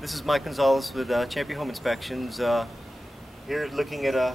This is Mike Gonzalez with uh, Champion Home Inspections. Uh, here looking at a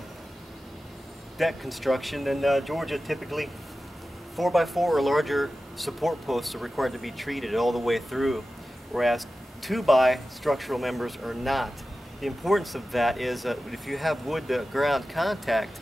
deck construction in uh, Georgia typically 4x4 or larger support posts are required to be treated all the way through whereas 2x structural members are not. The importance of that is that if you have wood to ground contact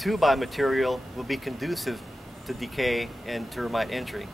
2x material will be conducive to decay and termite entry.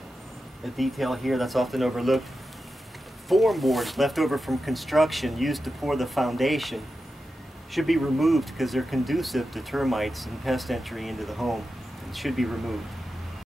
A detail here that's often overlooked form boards left over from construction used to pour the foundation should be removed because they're conducive to termites and pest entry into the home and should be removed.